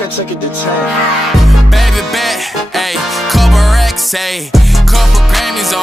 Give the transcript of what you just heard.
can't take it to 10. Baby bet, ayy, couple racks, ayy, couple Grammys